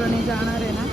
जाणार आहे ना?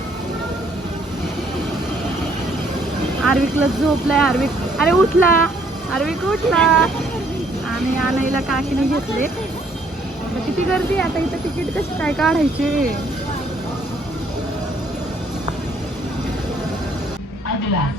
आर्विकला झोपलाय आर्विक. अरे उठला. आर्विक उठला. आणि आणायला काकीने घेतले. किती गर्दी आता इथं तिकीट कसं काय काढायचे? अगला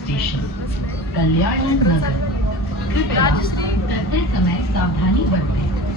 करते समय सावधानी बरते.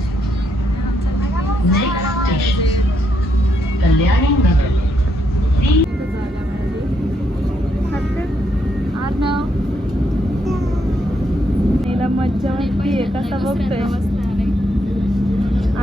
नीला मज्जा वाटतीये कसा बघतोय.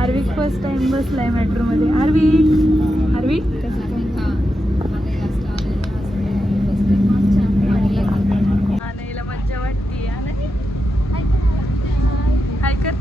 आर्विक फर्स्ट टाइम बसलाय मेट्रो मध्ये. आर्विक आर्विक आणायला मज्जा वाटतीये आणि हाय कर.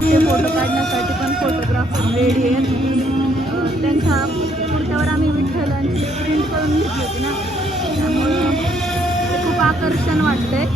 ते फोटो काढण्यासाठी पण फोटोग्राफर रेडी आहेत. अं, त्यांच्या पुढच्यावर आम्ही विठ्ठलांची प्रिंट करून घेतली होती ना त्यामुळं खूप आकर्षण वाटतंय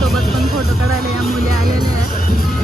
सोबत पण फोटो काढायला या मुली आलेल्या आहेत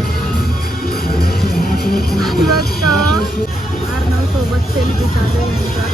अर्णव सोबत सेल्फी चालू आहे यांचा.